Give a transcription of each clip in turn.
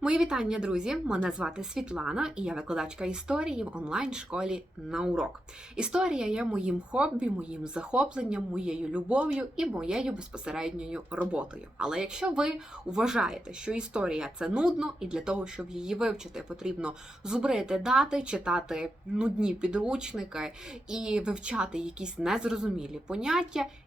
Мої вітання, друзі! Мене звати Світлана, і я викладачка історії в онлайн-школі на урок. Історія є моїм хобі, моїм захопленням, моєю любов'ю і моєю безпосередньою роботою. Але якщо ви вважаєте, що історія це нудно, і для того, щоб її вивчити, потрібно зубрити дати, читати нудні підручники і вивчати якісь незрозумілі поняття,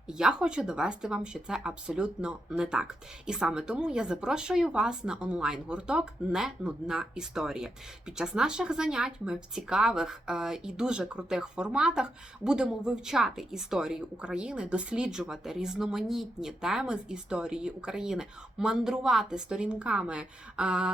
я хочу довести вам, що це абсолютно не так. І саме тому я запрошую вас на онлайн-гурток Не нудна історія. Під час наших занять ми в цікавих е, і дуже крутих форматах будемо вивчати історію України, досліджувати різноманітні теми з історії України, мандрувати сторінками е,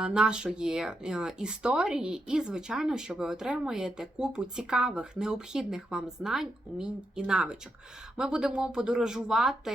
нашої е, історії, і, звичайно, що ви отримаєте купу цікавих, необхідних вам знань, умінь і навичок. Ми будемо подорожувати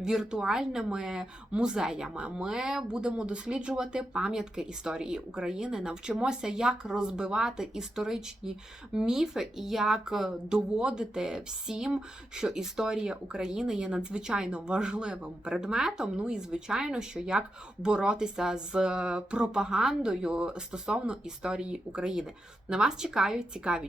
віртуальними музеями. Ми будемо досліджувати пам'ятки історії України, навчимося, як розбивати історичні міфи і як е, доводити всім, що історія України є надзвичайно важливим предметом. Ну і звичайно, що як боротися з пропагандою стосовно історії України. На вас чекають цікаві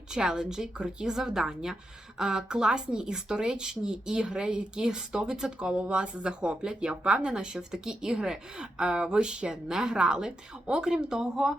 челенджі, круті завдання, е, класні історичні ігри, які 100% вас захоплять. Я впевнена, що в такі ігри е, ви ще не грали. Окрім того,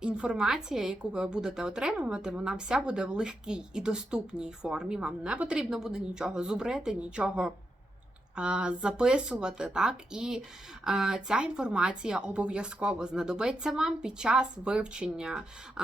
інформація, яку ви будете отримувати, вона вся буде в легкій і доступній формі. Вам не потрібно буде нічого зубрити, нічого. Записувати, так, і е, ця інформація обов'язково знадобиться вам під час вивчення е,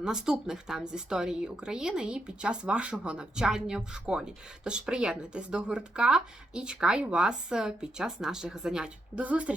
наступних тем з історії України і під час вашого навчання в школі. Тож приєднуйтесь до гуртка і чекаю вас е, під час наших занять. До зустрічі!